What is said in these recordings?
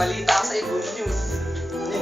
balita ako sa'yo, good news. Ano?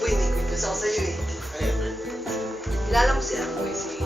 Uy, may good news ako sa'yo eh. Ano? Kilala mo si ano eh, si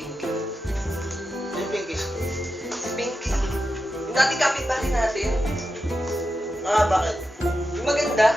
Pinky. Yung pinkies? Si Pinky. Yung dating kapitbahay natin. Ah, bakit? Yung maganda.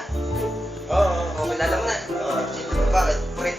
Oo, oo. Oo, kilala mo na. Oo. Bakit? Pre,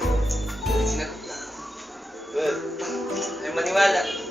sinagot na. Good. Ayaw maniwala.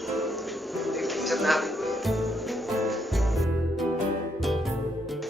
Nag-picture namin.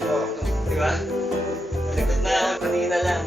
Oo. Di ba? Sinagot na lang.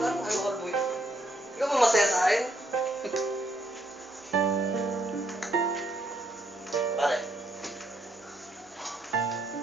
Parang ano ka, boy? Ikaw ba masaya sa akin?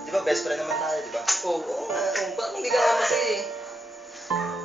Di ba best friend naman tayo, di ba? Oo, oo nga. Bakit hindi ka nga masaya eh?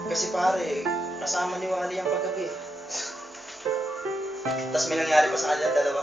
Kasi pare, kasama ni Wally ang paggabi. Tapos may nangyari pa sa kanya dalawa.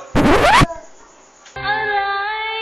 Aray,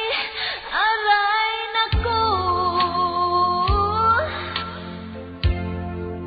aray, naku.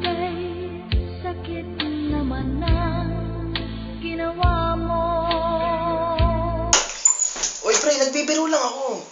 Kay sakit naman ang ginawa mo. Uy, pre, nagbibiro lang ako.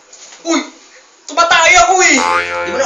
Uy! Tumatay ako eh! Di mo